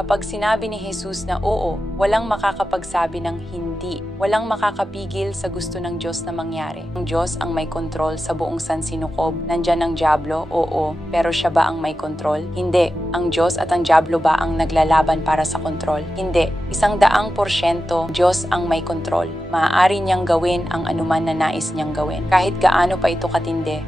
Kapag sinabi ni Jesus na oo, walang makakapagsabi ng hindi. Walang makakapigil sa gusto ng Diyos na mangyari. Ang Diyos ang may kontrol sa buong sansinukob. Nandyan ang Diablo, oo, pero siya ba ang may kontrol? Hindi. Ang Diyos at ang Diablo ba ang naglalaban para sa kontrol? Hindi. Isang daang porsyento, Diyos ang may kontrol. Maaari niyang gawin ang anuman na nais niyang gawin. Kahit gaano pa ito katindi,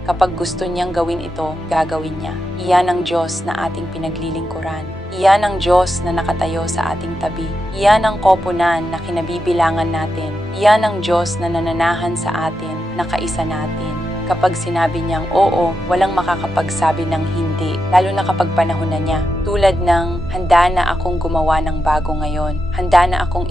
kapag gusto niyang gawin ito, gagawin niya. Iyan ang Diyos na ating pinaglilingkuran. Iyan ang Diyos na nakatayo sa ating tabi. Iyan ang koponan na kinabibilangan natin. Iyan ang Diyos na nananahan sa atin, na kaisa natin. Kapag sinabi niyang oo, walang makakapagsabi ng hindi, lalo na kapag panahon na niya. Tulad ng, handa na akong gumawa ng bago ngayon. Handa na akong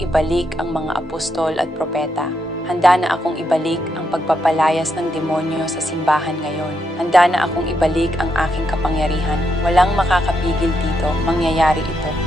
ibalik ang mga apostol at propeta. Handa na akong ibalik ang pagpapalayas ng demonyo sa simbahan ngayon. Handa na akong ibalik ang aking kapangyarihan. Walang makakapigil dito, mangyayari ito.